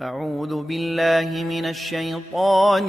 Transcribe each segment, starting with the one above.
أعوذ بالله من الشيطان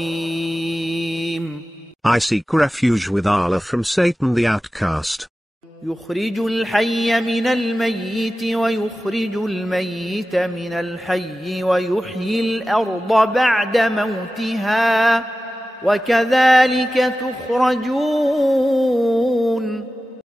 الرجيم I seek refuge with Allah from Satan the outcast. يخرج الحي من الميت ويخرج الميت من الحي ويحيي الأرض بعد موتها وكذلك تخرجون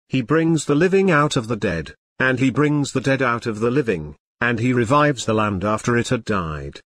He brings the living out of the dead, and he brings the dead out of the living, and he revives the land after it had died.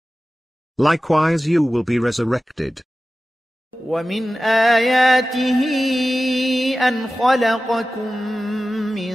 Likewise you will be resurrected. ومن آياته أن خلقكم من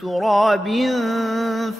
تراب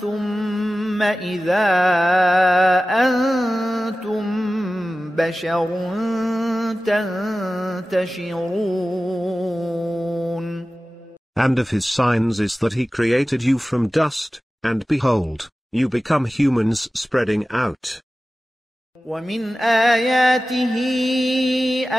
ثم إذا أنتم بشر تنتشرون And of his signs is that he created you from dust, and behold, you become humans spreading out. ومن آياته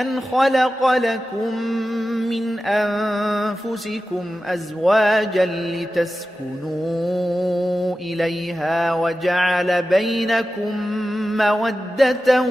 أن خلق لكم من أنفسكم أزواجا لتسكنوا إليها وجعل بينكم مودة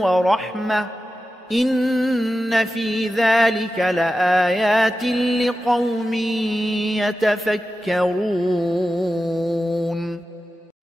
ورحمة إن في ذلك لآيات لقوم يتفكرون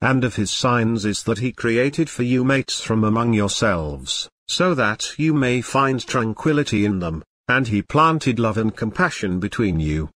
And of his signs is that he created for you mates from among yourselves, so that you may find tranquility in them, and he planted love and compassion between you.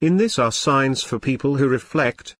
In this are signs for people who reflect,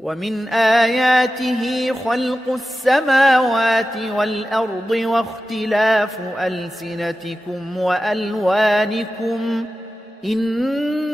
ومن آياته خلق السماوات والأرض واختلاف ألسنتكم وألوانكم إن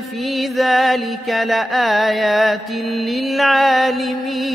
في ذلك لآيات للعالمين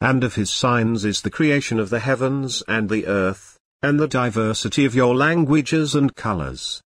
and of his signs is the creation of the heavens and the earth, and the diversity of your languages and colors.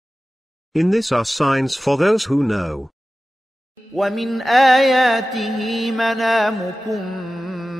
In this are signs for those who know. ومن آياته منامكم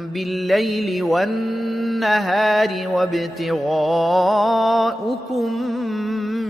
بالليل والنهار وابتغاؤكم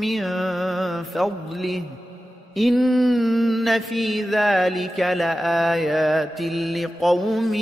من فضله إن في ذلك لآيات لقوم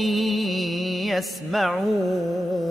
يسمعون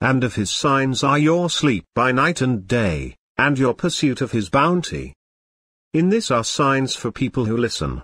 And of his signs are your sleep by night and day, and your pursuit of his bounty. In this are signs for people who listen.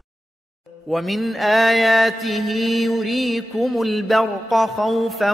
ومن آياته يريكم البرق خوفا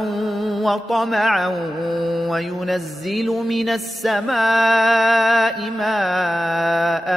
وطمعا وينزل من السماء ماء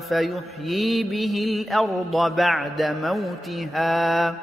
فيحيي به الأرض بعد موتها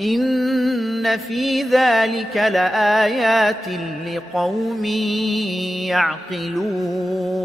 إن في ذلك لآيات لقوم يعقلون.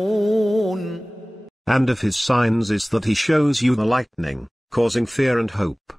And of his signs is that he shows you the lightning, causing fear and hope.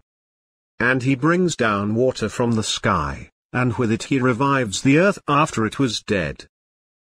And he brings down water from the sky, and with it he revives the earth after it was dead.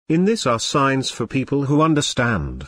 In this are signs for people who understand.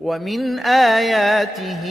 ومن آياته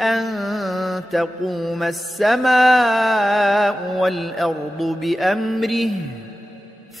أن تقوم السماء والأرض بأمره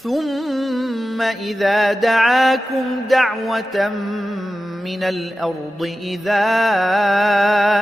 ثم إذا دعاكم دعوة من الأرض إذا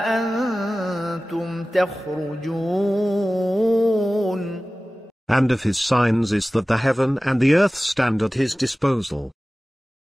أنتم تخرجون And of his signs is that the heaven and the earth stand at his disposal.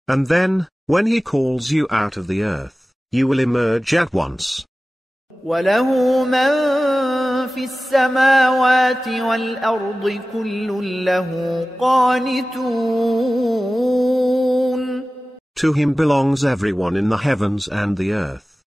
And then, when he calls you out of the earth, you will emerge at once. وله من في السماوات والأرض كل له قانتون To him belongs everyone in the heavens and the earth.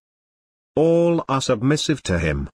All are submissive to him.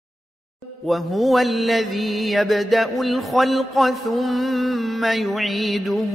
وهو الذي يبدأ الخلق ثم يعيده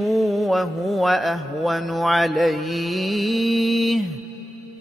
وهو أهون عليه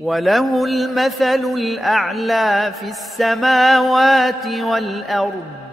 وله المثل الأعلى في السماوات والأرض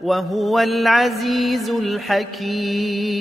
وهو العزيز الحكيم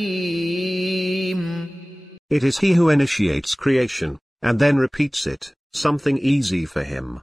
It is he who initiates creation, and then repeats it, something easy for him.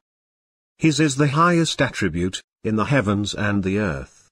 His is the highest attribute, in the heavens and the earth.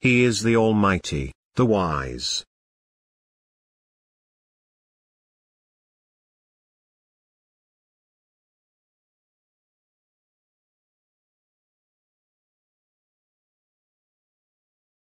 He is the Almighty, the Wise.